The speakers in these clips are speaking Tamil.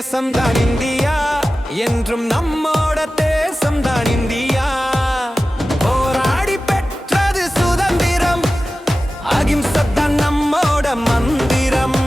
தேசம் தான் இந்தியா என்றும் நம்மோட தேசம் தான் இந்தியா. போராடி பெற்றது சுதந்திரம் அகிம்சத்தான் நம்மோட மந்திரம்.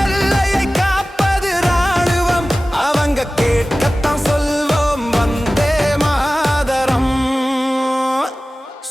எல்லையை காப்பது ராணுவம் அவங்க கேட்கத்தான் சொல்வோம் வந்தே மாதரம்.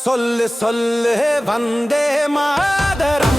சொல்லு சொல்லு வந்தே மாதரம்.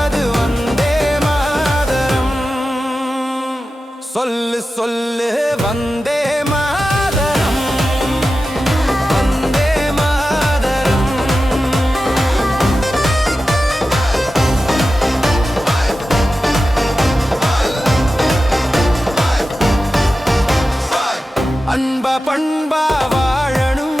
பண்பா வாழணும்.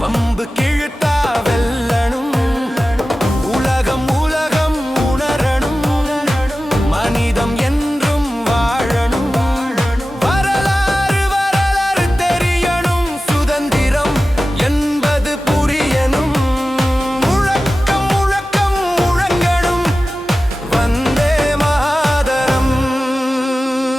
வம்பு கிழுத்தா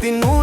The Latino.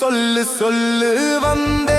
சொல்லு சொல்லு வந்தே